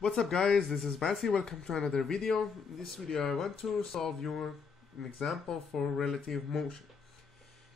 What's up guys, this is Matthew, welcome to another video. In this video I want to solve you an example for relative motion.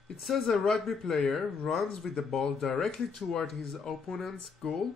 It says a rugby player runs with the ball directly toward his opponent's goal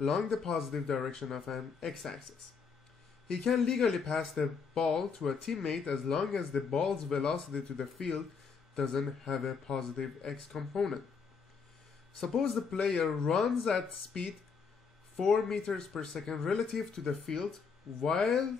along the positive direction of an x-axis. He can legally pass the ball to a teammate as long as the ball's velocity to the field doesn't have a positive x component. Suppose the player runs at speed 4 meters per second relative to the field while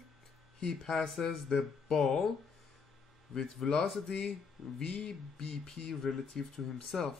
he passes the ball with velocity vbp relative to himself.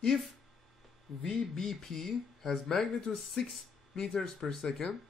If vbp has magnitude 6 meters per second,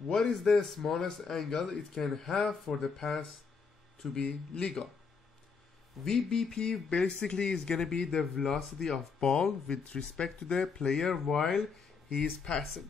what is the smallest angle it can have for the pass to be legal? VBP basically is going to be the velocity of ball with respect to the player while he is passing.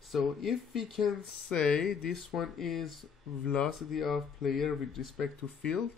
So if we can say this one is velocity of player with respect to field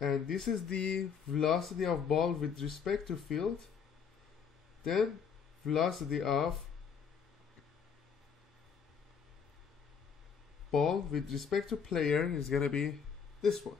and this is the velocity of ball with respect to field then velocity of ball with respect to player is going to be this one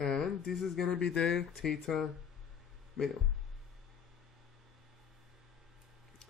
and this is gonna be the theta min.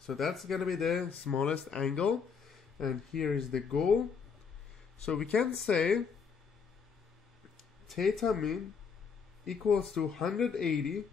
So that's gonna be the smallest angle and here is the goal. So we can say theta min equals to 180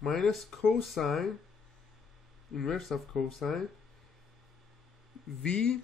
minus cosine inverse of cosine v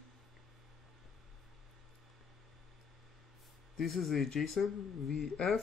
this is the adjacent VF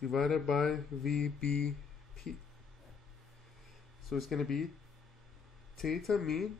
divided by VBP. So it's going to be theta mean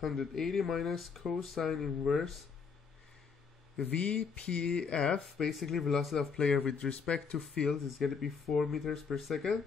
180 minus cosine inverse VPF, basically velocity of player with respect to field is going to be 4 meters per second,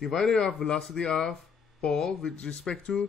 divided of velocity of ball with respect to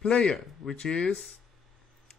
player, which is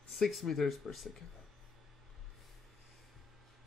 6 meters per second.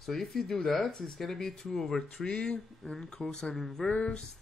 So if you do that, it's going to be 2 over 3 and cosine inverse.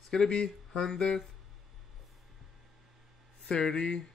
It's going to be 130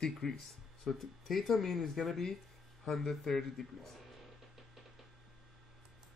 degrees. So theta mean is going to be 130 degrees.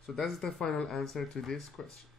So that's the final answer to this question.